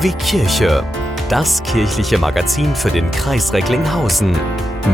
Wie Kirche. Das kirchliche Magazin für den Kreis Recklinghausen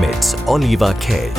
mit Oliver Kelch.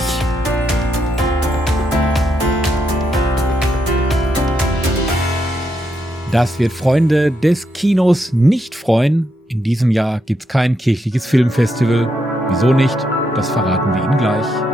Das wird Freunde des Kinos nicht freuen. In diesem Jahr gibt's kein kirchliches Filmfestival. Wieso nicht? Das verraten wir Ihnen gleich.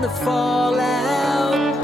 The fallout.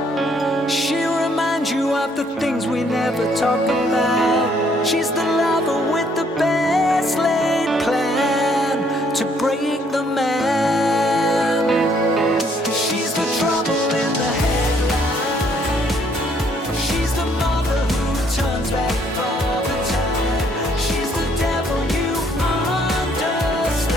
She reminds you of the things we never talk about. She's the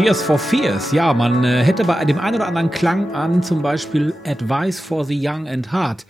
Tears for Fears. Ja, man äh, hätte bei dem einen oder anderen Klang an zum Beispiel Advice for the Young and Hard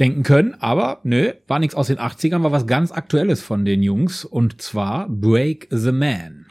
denken können, aber nö, war nichts aus den 80ern, war was ganz Aktuelles von den Jungs und zwar Break the Man.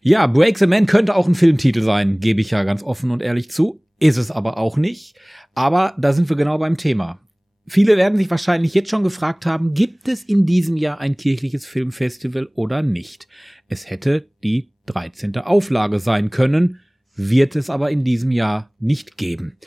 Ja, Break the Man könnte auch ein Filmtitel sein, gebe ich ja ganz offen und ehrlich zu. Ist es aber auch nicht. Aber da sind wir genau beim Thema. Viele werden sich wahrscheinlich jetzt schon gefragt haben, gibt es in diesem Jahr ein kirchliches Filmfestival oder nicht? Es hätte die 13. Auflage sein können, wird es aber in diesem Jahr nicht geben.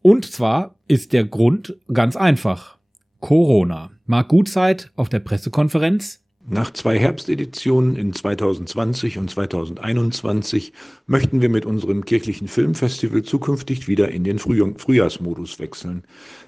Und zwar ist der Grund ganz einfach. Corona. Marc Gutzeit auf der Pressekonferenz Nach zwei Herbsteditionen in 2020 und 2021 möchten wir mit unserem kirchlichen Filmfestival zukünftig wieder in den Früh Frühjahrsmodus wechseln.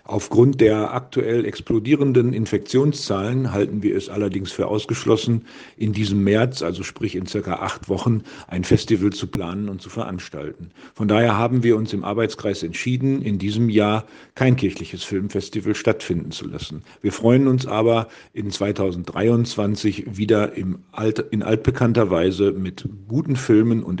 Aufgrund der aktuell explodierenden Infektionszahlen halten wir es allerdings für ausgeschlossen, in diesem März, also sprich in circa acht Wochen, ein Festival zu planen und zu veranstalten. Von daher haben wir uns im Arbeitskreis entschieden, in diesem Jahr kein kirchliches Filmfestival stattfinden zu lassen. Wir freuen uns aber in 2023 wieder im Alt, in altbekannter Weise mit guten Filmen und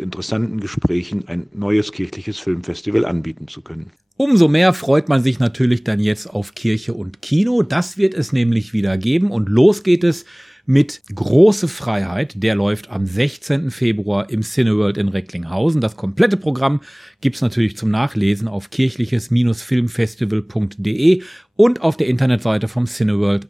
interessanten Gesprächen ein neues kirchliches Filmfestival anbieten zu können. Umso mehr freut man sich natürlich dann jetzt auf Kirche und Kino. Das wird es nämlich wieder geben. Und los geht es mit Große Freiheit. Der läuft am 16. Februar im Cineworld in Recklinghausen. Das komplette Programm gibt's natürlich zum Nachlesen auf kirchliches-filmfestival.de und auf der Internetseite vom Cineworld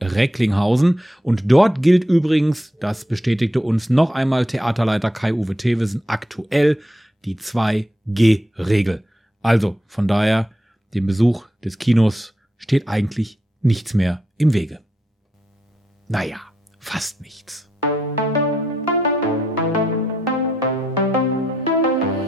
Recklinghausen. Und dort gilt übrigens, das bestätigte uns noch einmal Theaterleiter Kai-Uwe Thewesen aktuell, die 2G-Regel. Also von daher, dem Besuch des Kinos steht eigentlich nichts mehr im Wege. Naja, fast nichts.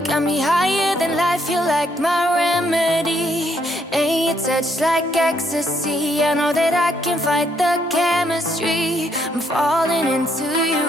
Got me higher than life, you like my remedy. Ain't your touch like ecstasy. I know that I can fight the chemistry. I'm falling into you.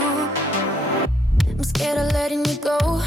I'm scared of letting you go.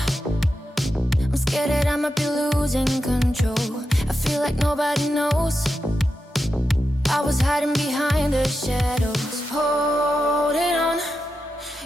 I'm scared that I might be losing control. I feel like nobody knows. I was hiding behind the shadows, holding on.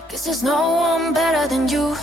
Cause there's no one better than you.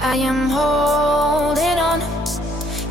I am holding on.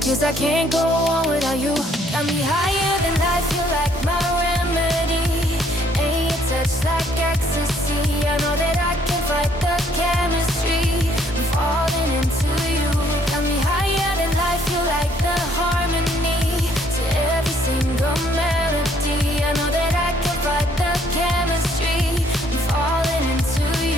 Cause I can't go on without you. Got me higher than life, you like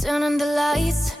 turn on the lights.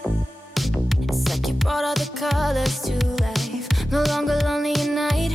It's like you brought all the colors to life. No longer lonely at night.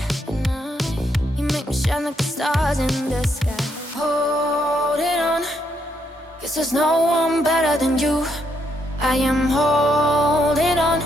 You make me shine like the stars in the sky. Holding on. Cause there's no one better than you. I am holding on.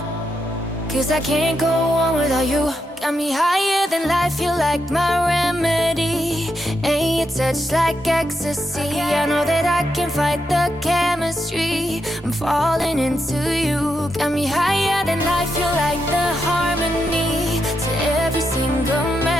Cause I can't go on without you. Got me higher than life, you like my remedy. Ain't your touch like ecstasy. I know that I can fight the chemistry. Falling into you. Got me higher than life, you like the harmony to every single melody.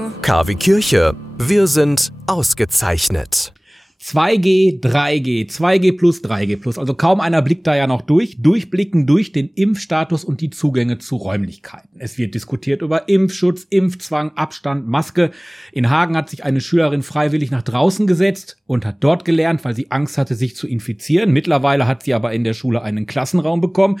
KW Kirche. Wir sind ausgezeichnet. 2G, 3G, 2G plus, 3G plus. Also kaum einer blickt da ja noch durch. Durchblicken durch den Impfstatus und die Zugänge zu Räumlichkeiten. Es wird diskutiert über Impfschutz, Impfzwang, Abstand, Maske. In Hagen hat sich eine Schülerin freiwillig nach draußen gesetzt und hat dort gelernt, weil sie Angst hatte, sich zu infizieren. Mittlerweile hat sie aber in der Schule einen Klassenraum bekommen.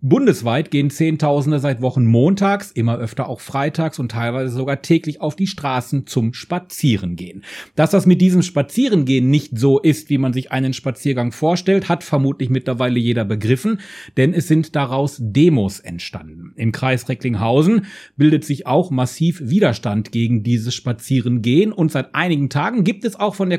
Bundesweit gehen Zehntausende seit Wochen montags, immer öfter auch freitags und teilweise sogar täglich auf die Straßen zum Spazierengehen. Dass das mit diesem Spazierengehen nicht so ist, wie man sich einen Spaziergang vorstellt, hat vermutlich mittlerweile jeder begriffen, denn es sind daraus Demos entstanden. Im Kreis Recklinghausen bildet sich auch massiv Widerstand gegen dieses Spazierengehen und seit einigen Tagen gibt es auch von der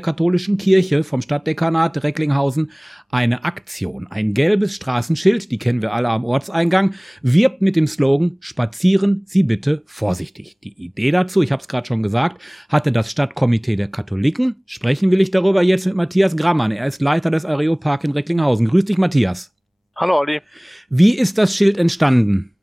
katholischen Kirche, vom Stadtdekanat Recklinghausen, eine Aktion. Ein gelbes Straßenschild, die kennen wir alle am Ortseingang, wirbt mit dem Slogan Spazieren Sie bitte vorsichtig. Die Idee dazu, ich habe es gerade schon gesagt, hatte das Stadtkomitee der Katholiken. Sprechen will ich darüber jetzt mit Matthias Grammann. Er ist Leiter des Areopark in Recklinghausen. Grüß dich, Matthias. Hallo Olli. Wie ist das Schild entstanden?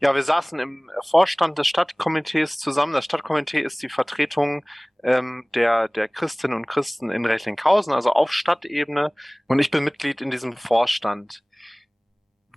Ja, wir saßen im Vorstand des Stadtkomitees zusammen. Das Stadtkomitee ist die Vertretung ähm, der, der Christinnen und Christen in Recklinghausen, also auf Stadtebene. Und ich bin Mitglied in diesem Vorstand.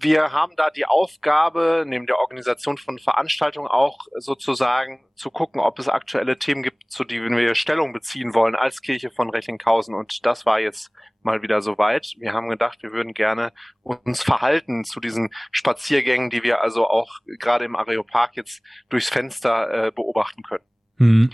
Wir haben da die Aufgabe, neben der Organisation von Veranstaltungen auch sozusagen zu gucken, ob es aktuelle Themen gibt, zu denen wir Stellung beziehen wollen als Kirche von Recklinghausen. Und das war jetzt mal wieder soweit. Wir haben gedacht, wir würden gerne uns verhalten zu diesen Spaziergängen, die wir also auch gerade im Areopark jetzt durchs Fenster äh, beobachten können. Hm.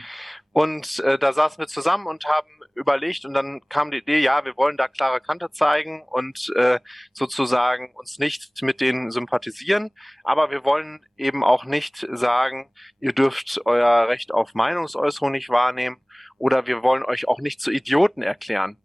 Und äh, da saßen wir zusammen und haben überlegt und dann kam die Idee, ja, wir wollen da klare Kante zeigen und äh, sozusagen uns nicht mit denen sympathisieren, aber wir wollen eben auch nicht sagen, ihr dürft euer Recht auf Meinungsäußerung nicht wahrnehmen oder wir wollen euch auch nicht zu Idioten erklären.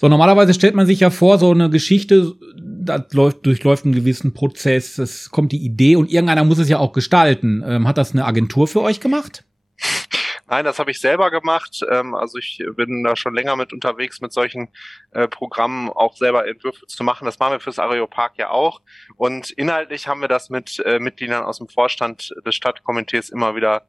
So, normalerweise stellt man sich ja vor, so eine Geschichte, da läuft, durchläuft einen gewissen Prozess, es kommt die Idee und irgendeiner muss es ja auch gestalten. Ähm, hat das eine Agentur für euch gemacht? Nein, das habe ich selber gemacht. Ähm, also ich bin da schon länger mit unterwegs, mit solchen äh, Programmen auch selber Entwürfe zu machen. Das machen wir fürs Areopark ja auch. Und inhaltlich haben wir das mit äh, Mitgliedern aus dem Vorstand des Stadtkomitees immer wieder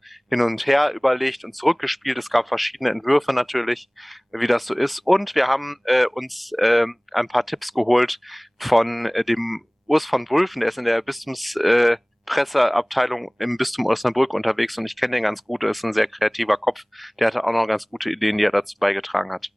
hin und her überlegt und zurückgespielt. Es gab verschiedene Entwürfe natürlich, wie das so ist. Und wir haben äh, uns äh, ein paar Tipps geholt von äh, dem Urs von Wulfen, der ist in der Bistums äh, Presseabteilung im Bistum Osnabrück unterwegs und ich kenne den ganz gut, er ist ein sehr kreativer Kopf. Der hatte auch noch ganz gute Ideen, die er dazu beigetragen hat.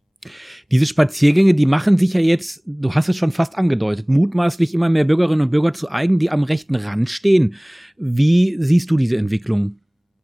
Diese Spaziergänge, die machen sich ja jetzt, du hast es schon fast angedeutet, mutmaßlich immer mehr Bürgerinnen und Bürger zu eigen, die am rechten Rand stehen. Wie siehst du diese Entwicklung?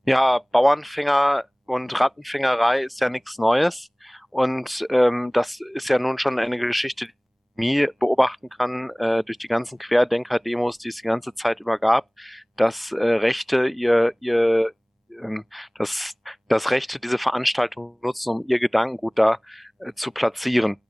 Ja, Bauernfänger und Rattenfängerei ist ja nichts Neues. Und ähm, das ist ja nun schon eine Geschichte, Pandemie beobachten kann, äh, durch die ganzen Querdenker-Demos, die es die ganze Zeit über gab, dass äh, Rechte ihr, ihr ähm, dass, dass Rechte diese Veranstaltung nutzen, um ihr Gedankengut da äh, zu platzieren.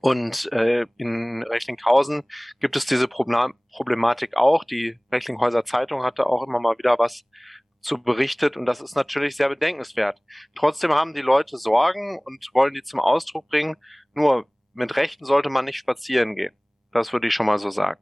Und äh, in Recklinghausen gibt es diese Problematik auch. Die Recklinghäuser Zeitung hatte auch immer mal wieder was zu berichtet und das ist natürlich sehr bedenkenswert. Trotzdem haben die Leute Sorgen und wollen die zum Ausdruck bringen. Nur mit Rechten sollte man nicht spazieren gehen. Das würde ich schon mal so sagen.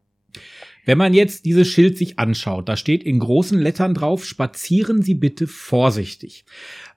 Wenn man jetzt dieses Schild sich anschaut, da steht in großen Lettern drauf, spazieren Sie bitte vorsichtig.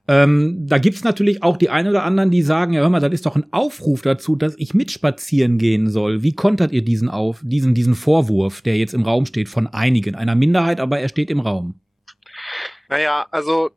Ähm, da gibt's natürlich auch die einen oder anderen, die sagen, ja hör mal, das ist doch ein Aufruf dazu, dass ich mitspazieren gehen soll. Wie kontert ihr diesen auf, diesen, diesen Vorwurf, der jetzt im Raum steht von einigen, einer Minderheit, aber er steht im Raum? Naja, also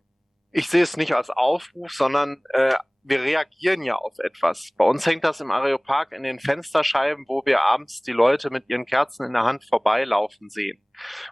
ich sehe es nicht als Aufruf, sondern äh, wir reagieren ja auf etwas. Bei uns hängt das im Areopark in den Fensterscheiben, wo wir abends die Leute mit ihren Kerzen in der Hand vorbeilaufen sehen.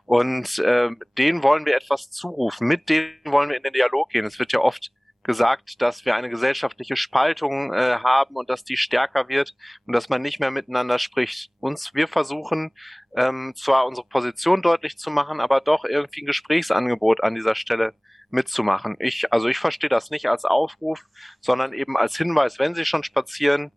Und äh, denen wollen wir etwas zurufen, mit denen wollen wir in den Dialog gehen. Es wird ja oft gesagt, dass wir eine gesellschaftliche Spaltung äh, haben und dass die stärker wird und dass man nicht mehr miteinander spricht. Uns, wir versuchen ähm, zwar unsere Position deutlich zu machen, aber doch irgendwie ein Gesprächsangebot an dieser Stelle mitzumachen. Ich, also ich verstehe das nicht als Aufruf, sondern eben als Hinweis, wenn Sie schon spazieren,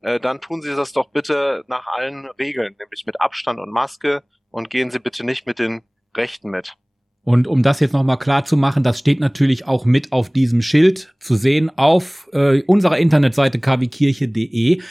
äh, dann tun Sie das doch bitte nach allen Regeln, nämlich mit Abstand und Maske und gehen Sie bitte nicht mit den Rechten mit. Und um das jetzt nochmal klar zu machen, das steht natürlich auch mit auf diesem Schild zu sehen auf äh, unserer Internetseite kwkirche.de.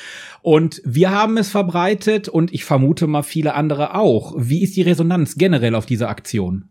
Und wir haben es verbreitet und ich vermute mal viele andere auch. Wie ist die Resonanz generell auf diese Aktion?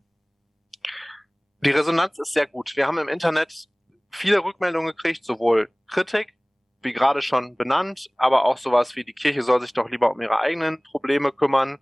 Die Resonanz ist sehr gut. Wir haben im Internet viele Rückmeldungen gekriegt, sowohl Kritik, wie gerade schon benannt, aber auch sowas wie die Kirche soll sich doch lieber um ihre eigenen Probleme kümmern.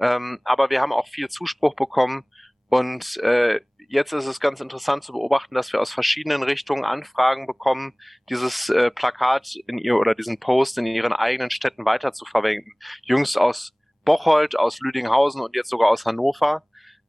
Ähm, aber wir haben auch viel Zuspruch bekommen und äh, jetzt ist es ganz interessant zu beobachten, dass wir aus verschiedenen Richtungen Anfragen bekommen, dieses äh, Plakat in ihr oder diesen Post in ihren eigenen Städten weiter zu verwenden. Jüngst aus Bocholt, aus Lüdinghausen und jetzt sogar aus Hannover.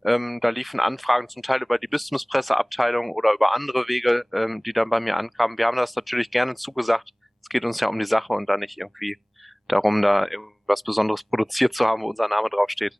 Ähm, da liefen Anfragen zum Teil über die Bistumspresseabteilung oder über andere Wege, ähm, die dann bei mir ankamen. Wir haben das natürlich gerne zugesagt. Es geht uns ja um die Sache und da nicht irgendwie darum, da irgendwas Besonderes produziert zu haben, wo unser Name draufsteht.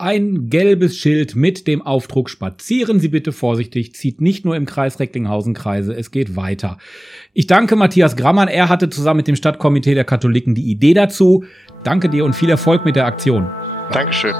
Ein gelbes Schild mit dem Aufdruck Spazieren Sie bitte vorsichtig, zieht nicht nur im Kreis Recklinghausen Kreise, es geht weiter. Ich danke Matthias Grammann, er hatte zusammen mit dem Stadtkomitee der Katholiken die Idee dazu. Danke dir und viel Erfolg mit der Aktion. Dankeschön.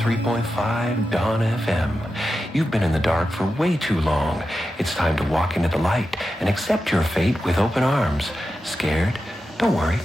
103.5 Dawn FM. You've been in the dark for way too long. It's time to walk into the light and accept your fate with open arms. Scared? Don't worry.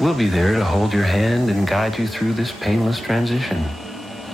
We'll be there to hold your hand and guide you through this painless transition.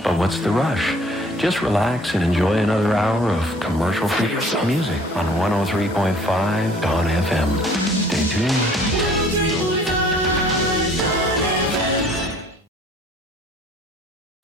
But what's the rush? Just relax and enjoy another hour of commercial-free music on 103.5 Dawn FM. Stay tuned.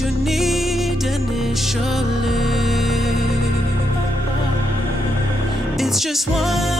You need initially. It's just one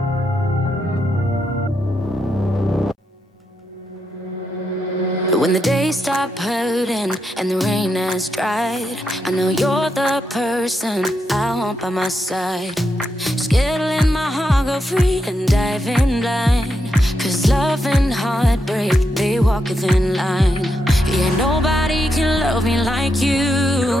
when the days stop hurting and the rain has dried, I know you're the person I want by my side. To my heart go free and dive in blind. Cause love and heartbreak, they walk a thin line. Yeah, nobody can love me like you.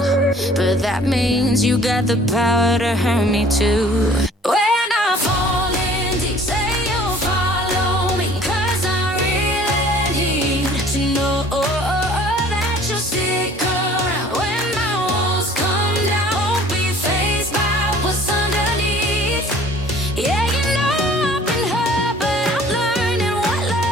But that means you got the power to hurt me too.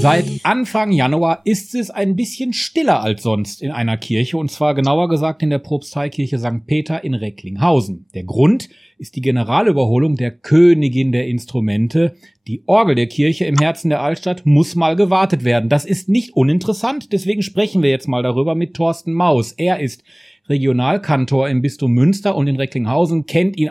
Seit Anfang Januar ist es ein bisschen stiller als sonst in einer Kirche und zwar genauer gesagt in der Propsteikirche St. Peter in Recklinghausen. Der Grund ist die Generalüberholung der Königin der Instrumente. Die Orgel der Kirche im Herzen der Altstadt muss mal gewartet werden. Das ist nicht uninteressant, deswegen sprechen wir jetzt mal darüber mit Thorsten Maus. Er ist Regionalkantor im Bistum Münster und in Recklinghausen kennt ihn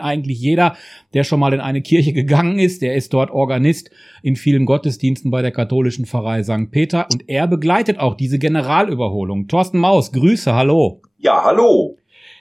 eigentlich jeder, der schon mal in eine Kirche gegangen ist. Der ist dort Organist in vielen Gottesdiensten bei der katholischen Pfarrei St. Peter und er begleitet auch diese Generalüberholung. Thorsten Maus, Grüße, hallo. Ja, hallo.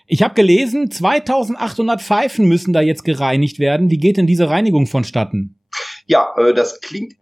Ich habe gelesen, 2800 Pfeifen müssen da jetzt gereinigt werden. Wie geht denn diese Reinigung vonstatten? Ja, äh, das klingt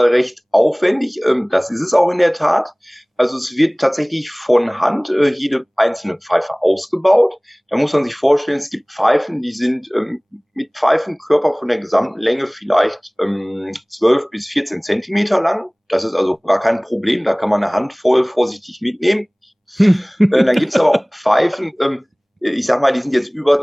recht aufwendig. Ähm, das ist es auch in der Tat. Also es wird tatsächlich von Hand äh, jede einzelne Pfeife ausgebaut. Da muss man sich vorstellen, es gibt Pfeifen, die sind ähm, mit Pfeifenkörper von der gesamten Länge vielleicht ähm, 12 bis 14 Zentimeter lang. Das ist also gar kein Problem. Da kann man eine Handvoll vorsichtig mitnehmen. äh, dann gibt es aber auch Pfeifen, ähm, ich sag mal, die sind jetzt über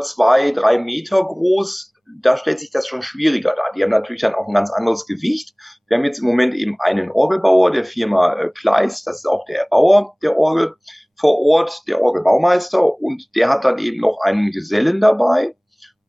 zwei, drei Meter groß. Da stellt sich das schon schwieriger dar. Die haben natürlich dann auch ein ganz anderes Gewicht. Wir haben jetzt im Moment eben einen Orgelbauer der Firma äh, Kleist, das ist auch der Bauer der Orgel vor Ort, der Orgelbaumeister, und der hat dann eben noch einen Gesellen dabei.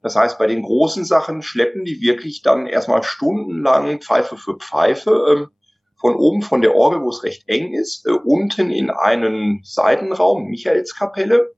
Das heißt, bei den großen Sachen schleppen die wirklich dann erstmal stundenlang Pfeife für Pfeife ähm, von oben von der Orgel, wo es recht eng ist, äh, unten in einen Seitenraum, Michaelskapelle.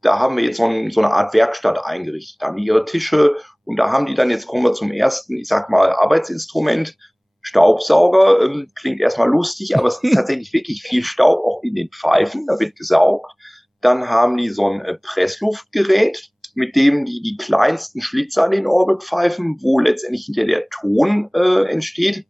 Da haben wir jetzt so, ein, so eine Art Werkstatt eingerichtet. Da haben die ihre Tische und da haben die dann, jetzt kommen wir zum ersten, ich sag mal, Arbeitsinstrument, Staubsauger. Ähm, klingt erstmal lustig, aber es ist tatsächlich wirklich viel Staub auch in den Pfeifen. Da wird gesaugt. Dann haben die so ein äh, Pressluftgerät, mit dem die die kleinsten Schlitze an den Orgelpfeifen, wo letztendlich hinter der Ton äh, entsteht,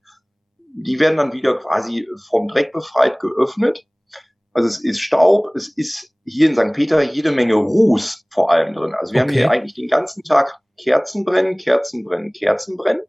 die werden dann wieder quasi vom Dreck befreit geöffnet. Also es ist Staub, es ist hier in St. Peter jede Menge Ruß vor allem drin. Also wir haben Okay. hier eigentlich den ganzen Tag Kerzen brennen, Kerzen brennen, Kerzen brennen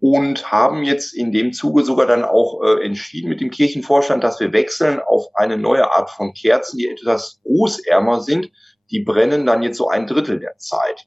und haben jetzt in dem Zuge sogar dann auch äh, entschieden mit dem Kirchenvorstand, dass wir wechseln auf eine neue Art von Kerzen, die etwas rußärmer sind. Die brennen dann jetzt so ein Drittel der Zeit.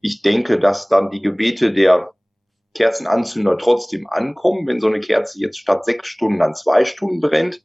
Ich denke, dass dann die Gebete der Kerzenanzünder trotzdem ankommen, wenn so eine Kerze jetzt statt sechs Stunden dann zwei Stunden brennt.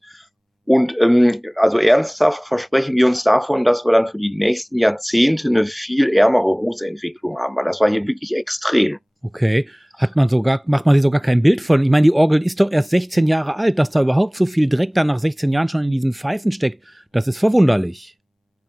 Und ähm, also ernsthaft versprechen wir uns davon, dass wir dann für die nächsten Jahrzehnte eine viel ärmere Rußentwicklung haben, weil das war hier wirklich extrem. Okay. Hat man sogar, macht man sich sogar kein Bild von. Ich meine, die Orgel ist doch erst 16 Jahre alt, dass da überhaupt so viel Dreck dann nach 16 Jahren schon in diesen Pfeifen steckt. Das ist verwunderlich.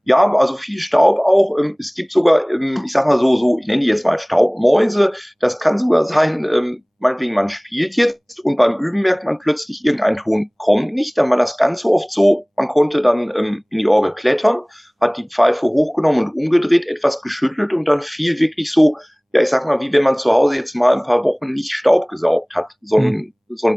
Ja, also viel Staub auch. Ähm, Es gibt sogar, ähm, ich sag mal so, so, ich nenne die jetzt mal Staubmäuse. Das kann sogar sein, ähm, meinetwegen man spielt jetzt und beim Üben merkt man plötzlich, irgendein Ton kommt nicht. Dann war das ganz so oft so, man konnte dann ähm, in die Orgel klettern, hat die Pfeife hochgenommen und umgedreht, etwas geschüttelt und dann fiel wirklich so, ja, ich sag mal, wie wenn man zu Hause jetzt mal ein paar Wochen nicht Staub gesaugt hat, so ein, so ein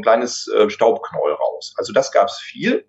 kleines äh, Staubknäuel raus. Also das gab's viel.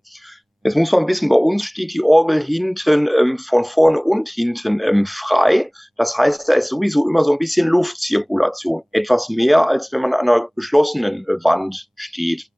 Jetzt muss man wissen, bei uns steht die Orgel hinten ähm, von vorne und hinten ähm, frei. Das heißt, da ist sowieso immer so ein bisschen Luftzirkulation. Etwas mehr, als wenn man an einer geschlossenen äh, Wand steht.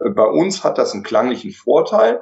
Äh, bei uns hat das einen klanglichen Vorteil.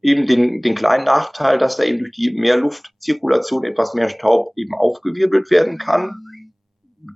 Eben den, den kleinen Nachteil, dass da eben durch die mehr Luftzirkulation etwas mehr Staub eben aufgewirbelt werden kann.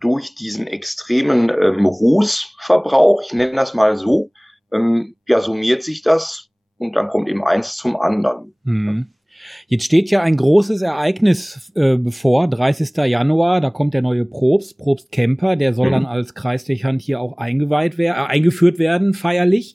Durch diesen extremen ähm, Rußverbrauch, ich nenne das mal so, ähm, ja, summiert sich das und dann kommt eben eins zum anderen. Hm. Jetzt steht ja ein großes Ereignis äh, bevor, 30. Januar, da kommt der neue Probst, Probst Kemper, der soll Mhm. dann als Kreisdechant hier auch eingeweiht werden, äh, eingeführt werden, feierlich.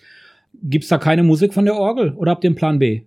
Gibt's da keine Musik von der Orgel oder habt ihr einen Plan B?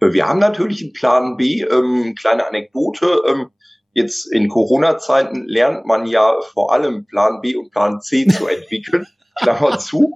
Äh, Wir haben natürlich einen Plan B. Ähm, kleine Anekdote. Ähm, jetzt in Corona-Zeiten lernt man ja vor allem Plan B und Plan C zu entwickeln. Klammer zu.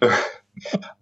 Äh,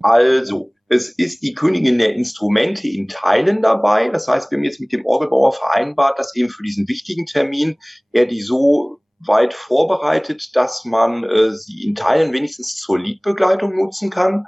Also, es ist die Königin der Instrumente in Teilen dabei. Das heißt, wir haben jetzt mit dem Orgelbauer vereinbart, dass eben für diesen wichtigen Termin er die so weit vorbereitet, dass man äh, sie in Teilen wenigstens zur Liedbegleitung nutzen kann.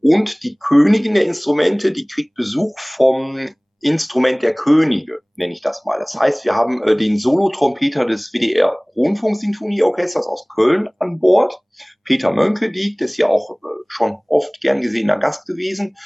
Und die Königin der Instrumente, die kriegt Besuch vom Instrument der Könige, nenne ich das mal. Das heißt, wir haben äh, den Solotrompeter des WDR Rundfunksinfonieorchesters aus Köln an Bord. Peter Mönkediek, der ist ja auch äh, schon oft gern gesehener Gast gewesen.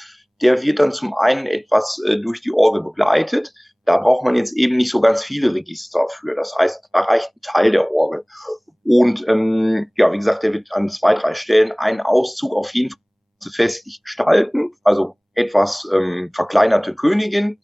Der wird dann zum einen etwas äh, durch die Orgel begleitet. Da braucht man jetzt eben nicht so ganz viele Register für. Das heißt, da reicht ein Teil der Orgel. Und ähm, ja, wie gesagt, der wird an zwei, drei Stellen einen Auszug auf jeden Fall festlich gestalten. Also etwas ähm, verkleinerte Königin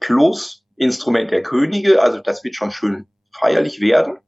plus Instrument der Könige. Also das wird schon schön feierlich werden.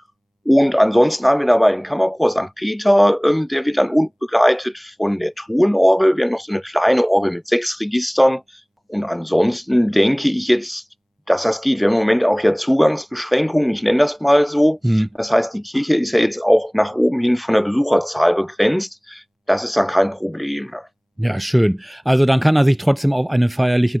Und ansonsten haben wir dabei den Kammerchor St. Peter, ähm, der wird dann unten begleitet von der Tonorgel. Wir haben noch so eine kleine Orgel mit sechs Registern. Und ansonsten denke ich jetzt, dass das geht. Wir haben im Moment auch ja Zugangsbeschränkungen, ich nenne das mal so. Hm. Das heißt, die Kirche ist ja jetzt auch nach oben hin von der Besucherzahl begrenzt. Das ist dann kein Problem. Ja, schön. Also dann kann er sich trotzdem auf eine feierliche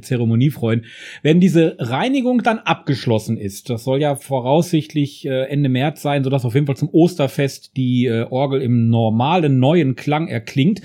Zeremonie freuen. Wenn diese Reinigung dann abgeschlossen ist, das soll ja voraussichtlich äh, Ende März sein, sodass auf jeden Fall zum Osterfest die äh, Orgel im normalen neuen Klang erklingt.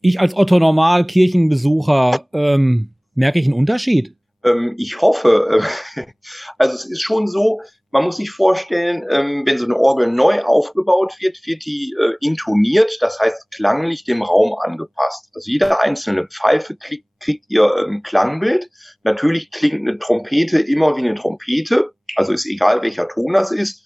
Ich als Otto Normal Kirchenbesucher ähm, merke ich einen Unterschied. Ähm, ich hoffe, äh, also es ist schon so, man muss sich vorstellen, ähm, wenn so eine Orgel neu aufgebaut wird, wird die äh, intoniert, das heißt klanglich dem Raum angepasst. Also jede einzelne Pfeife kriegt, ihr ähm, Klangbild. Natürlich klingt eine Trompete immer wie eine Trompete, also ist egal welcher Ton das ist,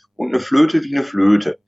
und eine Flöte wie eine Flöte.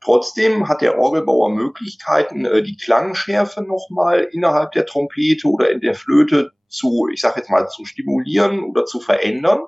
Trotzdem hat der Orgelbauer Möglichkeiten, äh, die Klangschärfe nochmal innerhalb der Trompete oder in der Flöte zu, ich sage jetzt mal, zu stimulieren oder zu verändern.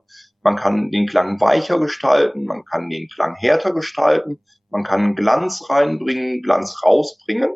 Man kann den Klang weicher gestalten, man kann den Klang härter gestalten, man kann Glanz reinbringen, Glanz rausbringen.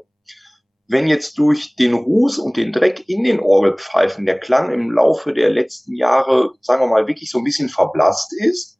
Wenn jetzt durch den Ruß und den Dreck in den Orgelpfeifen der Klang im Laufe der letzten Jahre, sagen wir mal, wirklich so ein bisschen verblasst ist,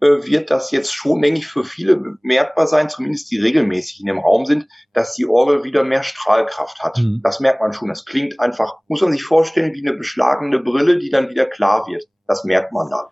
äh, wird das jetzt schon, denke ich, für viele bemerkbar sein, zumindest die regelmäßig in dem Raum sind, dass die Orgel wieder mehr Strahlkraft hat. Mhm. Das merkt man schon. Das klingt einfach, muss man sich vorstellen, wie eine beschlagene Brille, die dann wieder klar wird. Das merkt man dann.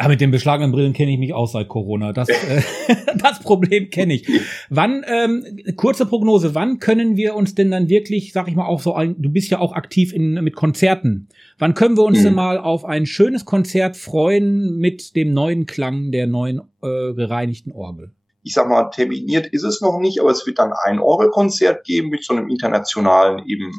Ja, mit den beschlagenen Brillen kenne ich mich aus seit Corona. Das, äh, das Problem kenne ich. Wann, ähm, kurze Prognose, wann können wir uns denn dann wirklich, sag ich mal, auch so ein, du bist ja auch aktiv in, mit Konzerten. Wann können wir uns Mhm. denn mal auf ein schönes Konzert freuen mit dem neuen Klang der neuen äh, gereinigten Orgel? ich sag mal, terminiert ist es noch nicht, aber es wird dann ein Orgelkonzert geben mit so einem internationalen eben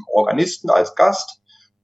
Organisten als Gast.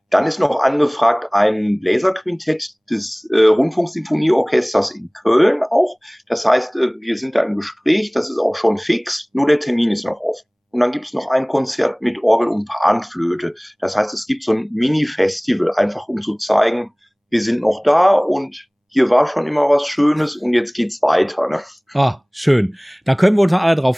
Dann ist noch angefragt ein Bläserquintett des äh, Rundfunksinfonieorchesters in Köln auch. Das heißt, äh, wir sind da im Gespräch, das ist auch schon fix, nur der Termin ist noch offen. Und dann gibt es noch ein Konzert mit Orgel und Panflöte. Das heißt, es gibt so ein Mini-Festival, einfach um zu zeigen, wir sind noch da und hier war schon immer was Schönes und jetzt geht's weiter. Ne? Ah, schön. Da können wir uns alle drauf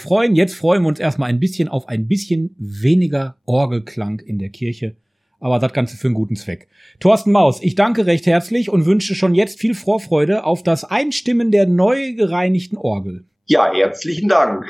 freuen. Jetzt freuen wir uns erstmal ein bisschen auf ein bisschen weniger Orgelklang in der Kirche. Aber das Ganze für einen guten Zweck. Thorsten Maus, ich danke recht herzlich und wünsche schon jetzt viel Vorfreude auf das Einstimmen der neu gereinigten Orgel. Ja, herzlichen Dank.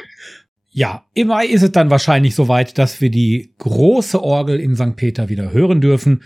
Ja, im Mai ist es dann wahrscheinlich soweit, dass wir die große Orgel in St. Peter wieder hören dürfen.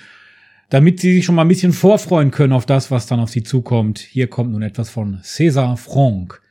Damit Sie sich schon mal ein bisschen vorfreuen können auf das, was dann auf Sie zukommt. Hier kommt nun etwas von César Franck.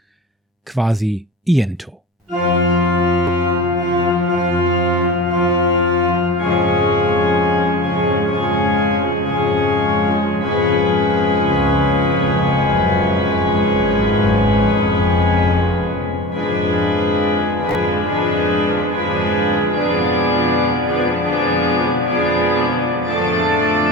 Quasi Iento.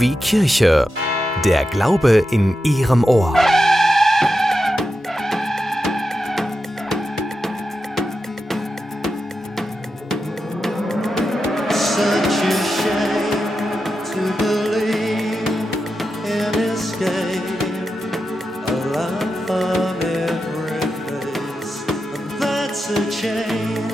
wie Kirche. Der Glaube in Ihrem Ohr.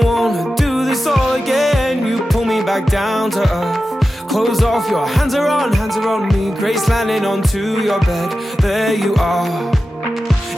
don't wanna do this all again. You pull me back down to earth. Clothes off, your hands are on, hands are on me. Grace landing onto your bed. There you are.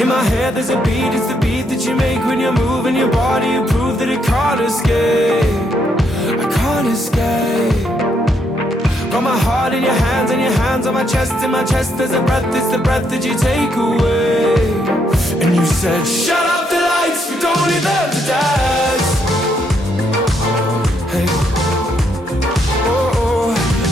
In my head, there's a beat, it's the beat that you make when you're moving your body. You prove that it can't escape. I can't escape. Got my heart in your hands, and your hands on my chest. In my chest, there's a breath, it's the breath that you take away. And you said, Shut up, the lights, we don't need them to die.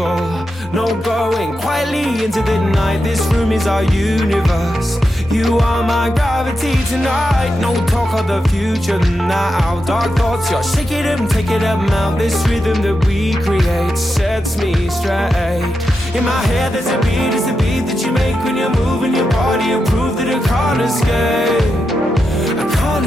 No going quietly into the night. This room is our universe. You are my gravity tonight. No talk of the future now. Dark thoughts, you're shaking them, taking them out. This rhythm that we create sets me straight. In my head, there's a beat, it's a beat that you make when you're moving your body. You prove that I can't escape. I can't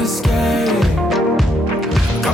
escape.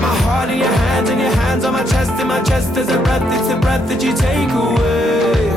My heart in your hands and your hands on my chest. In my chest, there's a breath, it's the breath that you take away.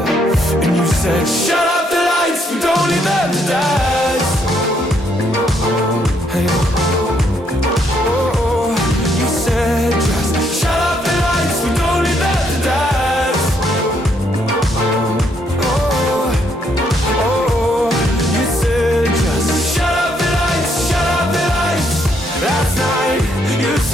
And you said, Shut up the lights, we don't them dance. Hey.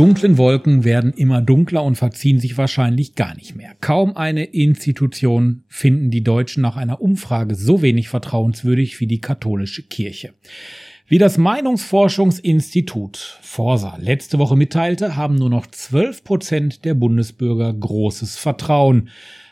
Dunklen Wolken werden immer dunkler und verziehen sich wahrscheinlich gar nicht mehr. Kaum eine Institution finden die Deutschen nach einer Umfrage so wenig vertrauenswürdig wie die katholische Kirche. Wie das Meinungsforschungsinstitut Forsa letzte Woche mitteilte, haben nur noch 12 Prozent der Bundesbürger großes Vertrauen.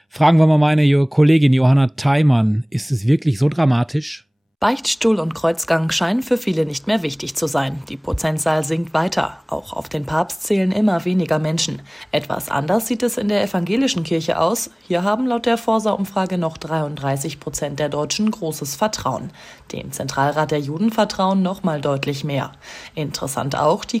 Fragen wir mal meine Kollegin Johanna Theimann, ist es wirklich so dramatisch? Beichtstuhl und Kreuzgang scheinen für viele nicht mehr wichtig zu sein. Die Prozentzahl sinkt weiter. Auch auf den Papst zählen immer weniger Menschen. Etwas anders sieht es in der evangelischen Kirche aus. Hier haben laut der Forsa-Umfrage noch 33 Prozent der Deutschen großes Vertrauen. Dem Zentralrat der Juden vertrauen noch mal deutlich mehr. Interessant auch, die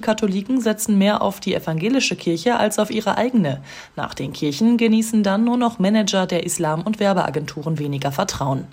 Katholiken setzen mehr auf die evangelische Kirche als auf ihre eigene. Nach den Kirchen genießen dann nur noch Manager der Islam- und Werbeagenturen weniger Vertrauen.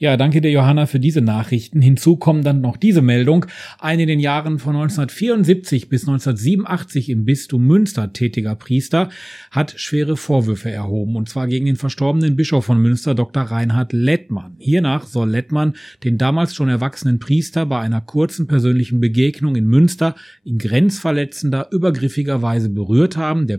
Ja, danke dir, Johanna, für diese Nachrichten. Hinzu kommen dann noch diese Meldung. Ein in den Jahren von 1974 bis 1987 im Bistum Münster tätiger Priester hat schwere Vorwürfe erhoben, und zwar gegen den verstorbenen Bischof von Münster, Dr. Reinhard Lettmann. Hiernach soll Lettmann den damals schon erwachsenen Priester bei einer kurzen persönlichen Begegnung in Münster in grenzverletzender, übergriffiger Weise berührt haben. Der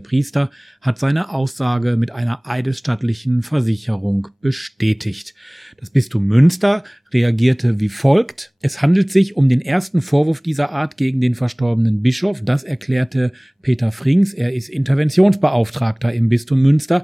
Priester hat seine Aussage mit einer eidesstattlichen Versicherung bestätigt. Das Bistum Münster reagierte wie folgt. Es handelt sich um den ersten Vorwurf dieser Art gegen den verstorbenen Bischof. Das erklärte Peter Frings. Er ist Interventionsbeauftragter im Bistum Münster.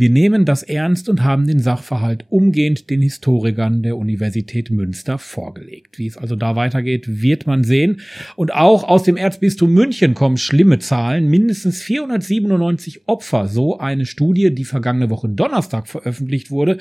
Wir nehmen das ernst und haben den Sachverhalt umgehend den Historikern der Universität Münster vorgelegt. Wie es also da weitergeht, wird man sehen. Und auch aus dem Erzbistum München kommen schlimme Zahlen. Mindestens 497 Opfer, so eine Studie, die vergangene Woche Donnerstag veröffentlicht wurde,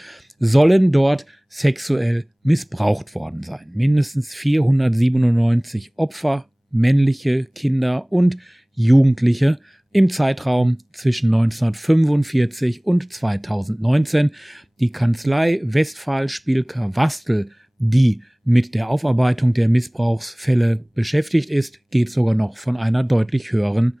sollen dort sexuell missbraucht worden sein. Mindestens 497 Opfer, männliche Kinder und Jugendliche im Zeitraum zwischen 1945 und 2019. Die Kanzlei Westphal Spielker Wastel, die mit der Aufarbeitung der Missbrauchsfälle beschäftigt ist, geht sogar noch von einer deutlich höheren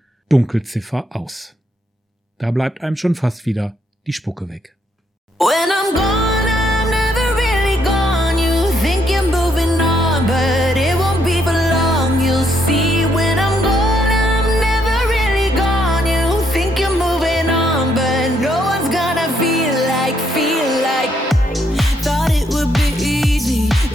Dunkelziffer aus. Da bleibt einem schon fast wieder die Spucke weg. When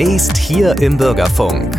Demnächst hier im Bürgerfunk.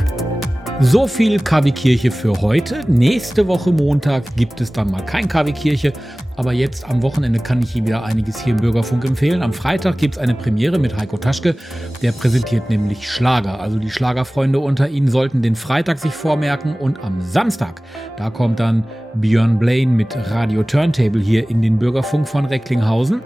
So viel KW-Kirche für heute. Nächste Woche Montag gibt es dann mal kein KW-Kirche. Aber jetzt am Wochenende kann ich Ihnen wieder einiges hier im Bürgerfunk empfehlen. Am Freitag gibt es eine Premiere mit Heiko Taschke. Der präsentiert nämlich Schlager. Also die Schlagerfreunde unter Ihnen sollten den Freitag sich vormerken. Und am Samstag, da kommt dann Björn Blaine mit Radio Turntable hier in den Bürgerfunk von Recklinghausen.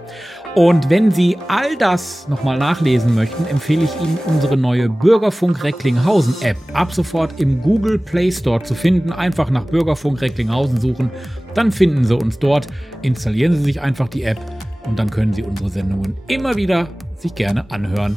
Und wenn Sie all das nochmal nachlesen möchten, empfehle ich Ihnen unsere neue Bürgerfunk Recklinghausen App. Ab sofort im Google Play Store zu finden. Einfach nach Bürgerfunk Recklinghausen suchen. Dann finden Sie uns dort. Installieren Sie sich einfach die App und dann können Sie unsere Sendungen immer wieder sich gerne anhören.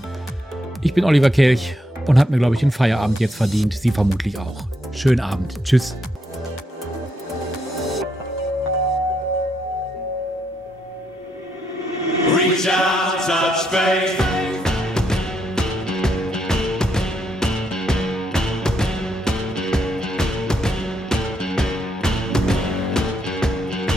Ich bin Oliver Kelch und habe mir, glaube ich, den Feierabend jetzt verdient. Sie vermutlich auch. Schönen Abend. Tschüss. space.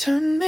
turn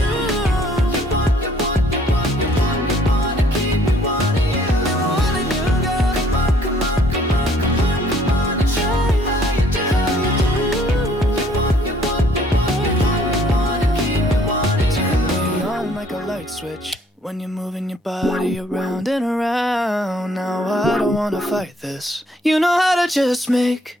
just make